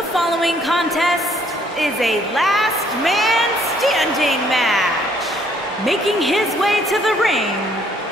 The following contest is a last man standing match. Making his way to the ring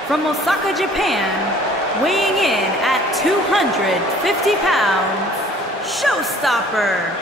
from Osaka, Japan, weighing in at 250 pounds, Showstopper.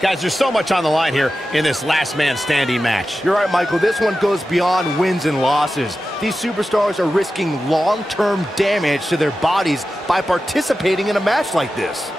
Guys, there's so much on the line here in this last man standing match. You're right, Michael. This one goes beyond wins and losses. These superstars are risking long-term damage to their bodies by participating in a match like this.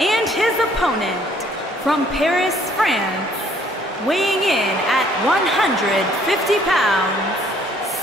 And his opponent from Paris, France, weighing in at 150 pounds,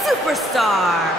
Superstar.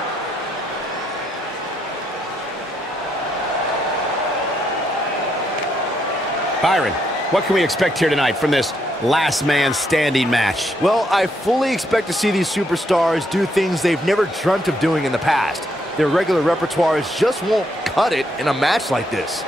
Byron, what can we expect here tonight from this last man standing match? Well, I fully expect to see these superstars do things they've never dreamt of doing in the past. Their regular repertoires just won't cut it in a match like this.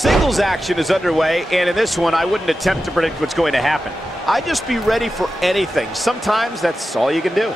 Singles action is underway, and in this one, I wouldn't attempt to predict what's going to happen. I'd just be ready for anything. Sometimes that's all you can do.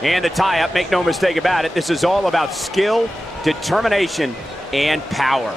And the tie-up, make no mistake about it, this is all about skill, determination, and power.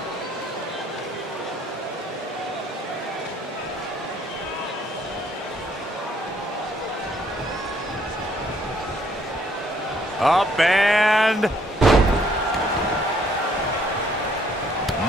Up and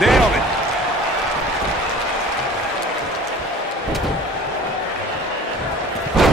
nailed it.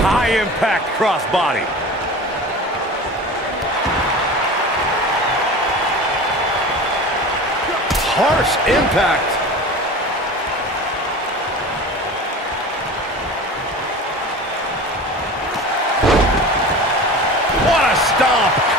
High impact crossbody. Harsh impact.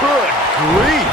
Good grief.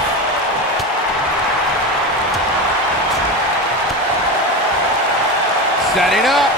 Setting up.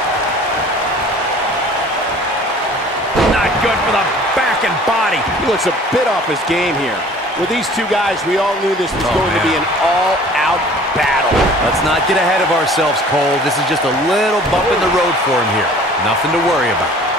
Not good for the back and body. He looks a bit off his game here. With these two guys, we all knew this was Oh, going to be an all-out battle. Let's not get ahead of ourselves, Cole. This is just a little bump in the road for him here. Nothing to worry about.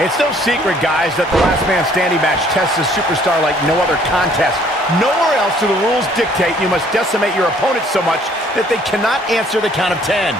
It's no secret, guys, that the last man standing match tests a superstar like no other contest. Nowhere else do the rules dictate you must decimate your opponent so much that they cannot answer the count of 10.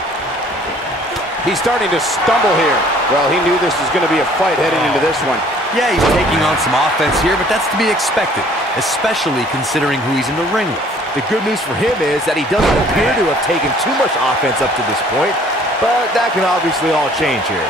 He's starting to stumble here. Well, he knew this was going to be a fight heading into this one. Yeah, he's taking on some offense here, but that's to be expected, especially considering who he's in the ring with. The good news for him is that he doesn't appear to have taken too much offense up to this point, but that can obviously all change here.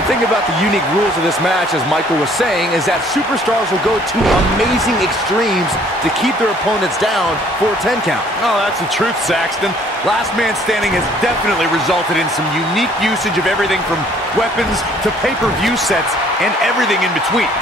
The thing about the unique rules of this match, as Michael was saying, is that superstars will go to amazing extremes to keep their opponents down for a 10 count. Oh, that's the truth, Saxton. Last man standing has definitely resulted in some unique usage of everything from weapons to pay-per-view sets and everything in between.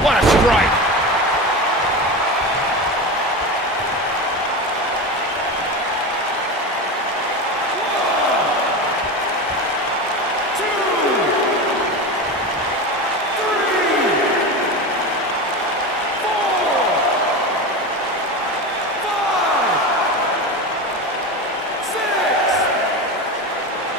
What a strike!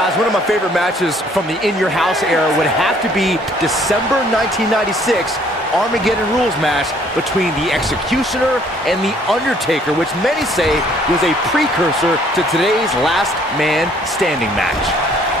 Guys, one of my favorite matches from the In Your House era would have to be December 1996 Armageddon Rules match between the Executioner and the Undertaker, which many say was a precursor to today's Last Man Standing match.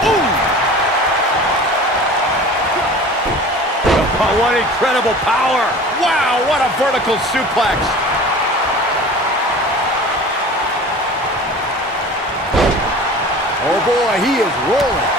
Oh, what incredible power! Wow, what a vertical suplex. Oh boy, he is rolling.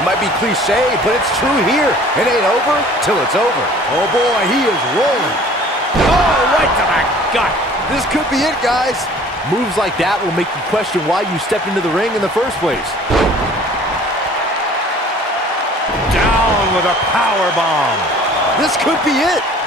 It might be cliche, but it's true here. It ain't over till it's over. Oh boy, he is rolling. Oh, right to the gut. This could be it, guys. Moves like that will make you question why you stepped into the ring in the first place. Down with a power bomb. This could be it.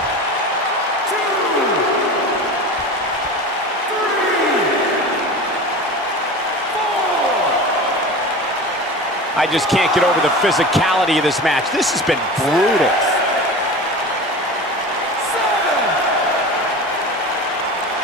I just can't get over the physicality of this match. This has been brutal.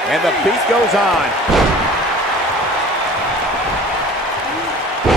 And the beat goes on.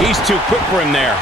He's too quick for him there.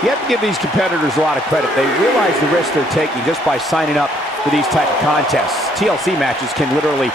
You have to give these competitors a lot of credit. They realize the risk they're taking just by signing up for these type of contests. TLC matches can literally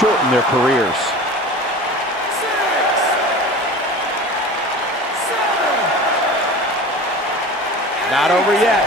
shorten their careers. Not over yet.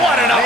What an up.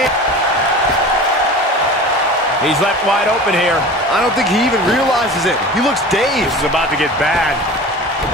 He's left wide open here. I don't think he even realizes it. He looks dazed. This is about to get bad.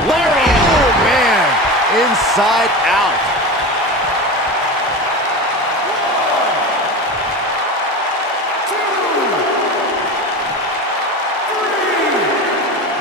Larry! Oh, man. Inside out.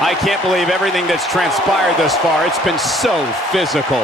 I can't believe everything that's transpired thus far. It's been so physical.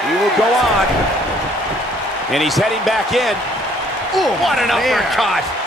He will go on. And he's heading back in. Ooh, what an uppercut. And a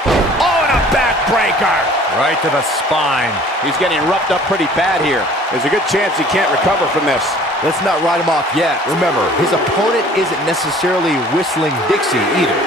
backbreaker. Right to the spine. He's getting roughed up pretty bad here. There's a good chance he can't recover from this. Let's not write him off yet. Remember, his opponent isn't necessarily whistling Dixie either.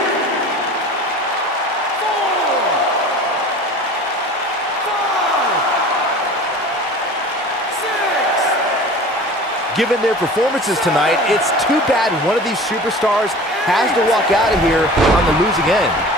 Given their performances tonight, it's too bad one of these superstars has to walk out of here on the losing end.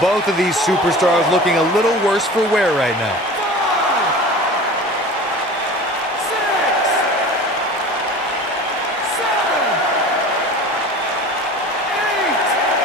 Both of these superstars looking a little worse for wear right now.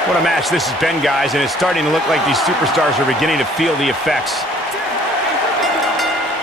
What a match this has been, guys, and it's starting to look like these superstars are beginning to feel the effects.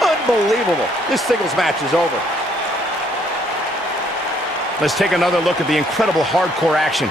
Unbelievable. This singles match is over. Let's take another look at the incredible hardcore action.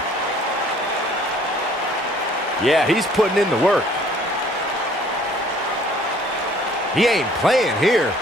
Yeah, he's putting in the work. He ain't playing here.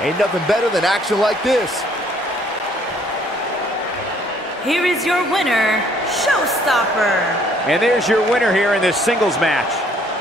Ain't nothing better than action like this. Here is your winner, Showstopper. And there's your winner here in this singles match.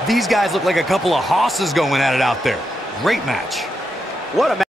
These guys look like a couple of hosses going at it out there. Great match. What a match.